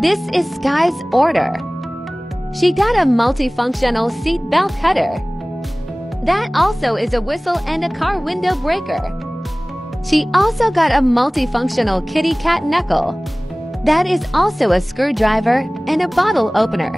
This is Sky's order. She got a multifunctional seat belt cutter. That also is a whistle and a car window breaker. She also got a multifunctional kitty cat knuckle. That is also a screwdriver and a bottle opener.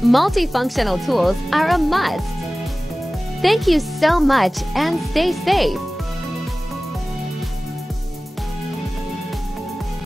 Multifunctional tools are a must. Thank you so much and stay safe.